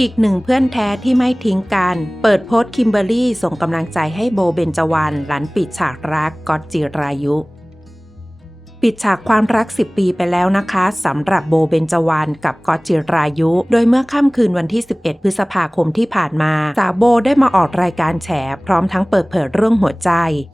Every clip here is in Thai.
อีกหนึ่งเพื่อนแท้ที่ไม่ทิ้งกัน เปิดโพสต์คิมเบอรี่ส่งกำลังใจให้โบเบนจวันหลังปิดฉากรักกอตจิรายุ ปิดฉากความรัก 10 ปีไปแล้วนะคะสำหรับโบเบนจวันกับก๊อจิรายุ โดยเมื่อค่ำคืนวันที่ 11 พฤษภาคมที่ผ่านมาสาวโบได้มาออกรายการแฉพร้อมทั้งเปิดเผยเรื่องหัวใจ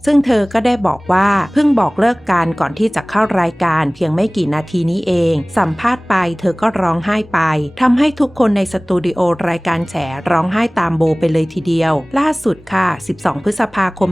ซึ่งเธอก็ได้บอกว่าเพิ่งบอกเลิกกันก่อนที่จะเข้ารายการเพียงไม่กี่นาทีนี้เอง สัมภาษณ์ไปเธอก็ร้องไห้ไปทำให้ทุกคนในสตูดิโอรายการแฉร้องไห้ตามโบไปเลยทีเดียว ล่าสุดค่ะ 12 พฤษภาคม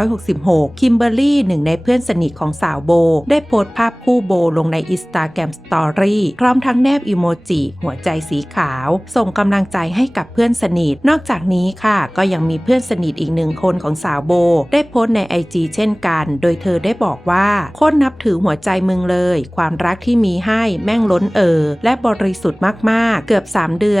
2566 คิมเบอร์รี่หนึ่งในเพื่อนสนิทของสาวโบได้โพสต์ภาพคู่โบลงในอินสตาแกรมสตอรี่พร้อมทั้งแนบอีโมจิหัวใจสีขาว ส่งกำลังใจให้กับเพื่อนสนิท นอกจากนี้ค่ะ ก็ยังมีเพื่อนสนิทอีกหนึ่งคนของสาวโบ ได้โพสต์ในไอจเช่นกัน โดยเธอได้บอกว่าโคตรนับถือหัวใจมึงเลย ความรักที่มีให้แม่งล้นเออ และบริสุทธิ์มากๆ เกือบ 3 เดือ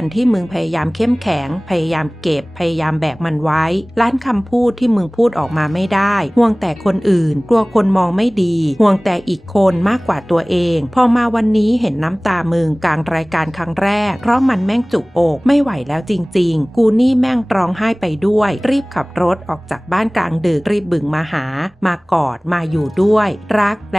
นที่มึงพยายามเข้มแข็ง พยายามเก็บ พยายามแบกมันไว้ ล้านคำพูดที่มึงพูดออกมาไม่ได้ ห่วงแต่คนอื่น กลัวคนมองไม่ดี ห่วงแต่อีกคนมากกว่าตัวเอง พอมาวันนี้เห็นน้ำตามึงกลางรายการครั้งแรก เพราะมันแม่งจุกอกไม่ไหวแล้วจริง ๆ กูนี่แม่งร้องไห้ไปด้วย รีบขับรถออกจากบ้านกลางดึกรีบบึงมาหา มากอดมาอยู่ด้วย รักแล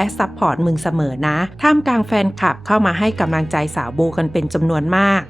ะซัพพอร์ตมึงเสมอนะท่ามกลางแฟนคลับเข้ามาให้กำลังใจสาวโบกันเป็นจำนวนมาก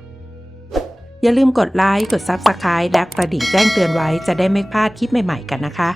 อย่าลืมกดไลค์ กด Subscribe และกระดิ่งแจ้งเตือนไว้จะได้ไม่พลาดคลิปใหม่ๆกันนะคะ